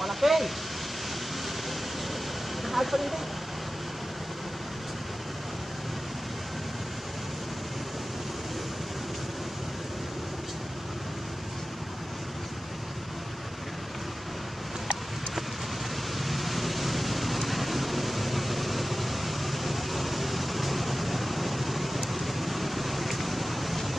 Malaki. Nakaalpa rin din.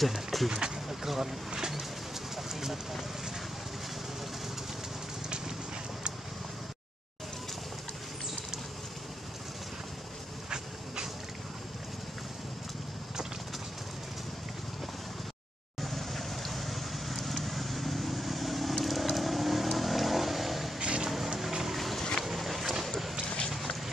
จ้าหนาที่